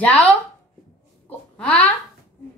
जाओ। हाँ?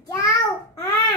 जाओ हाँ।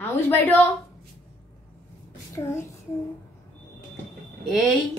हाउस बैठो। ए।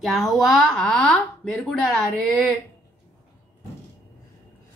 क्या हुआ? हाँ मेरे को डरा रे।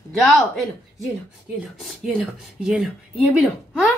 जाओ ये लो ये लो ये लो ये लो ये लो ये भी लो। हाँ?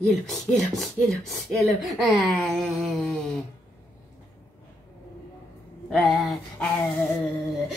yellow, yellow, yellow, yellow. Uh, uh, uh.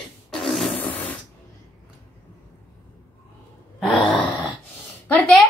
uh. Corte.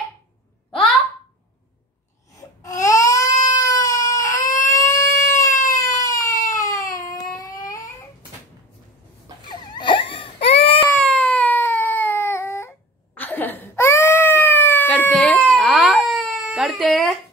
Carte.